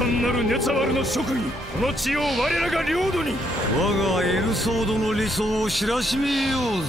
単なるネツァワルの職技この地を我らが領土に。我がエルソードの理想を知らしめようぞ。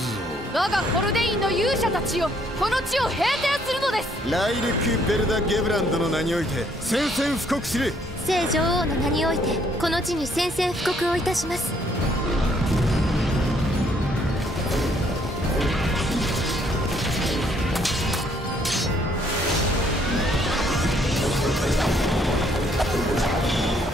我がホルデインの勇者たちよこの地を平定するのです。ライルク・ベルダ・ゲブランドの名において宣戦布告する。聖女王の名においてこの地に宣戦布告をいたします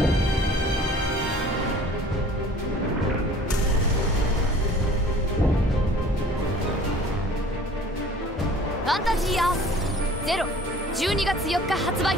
ファンタジーアースゼロ12月4日発売。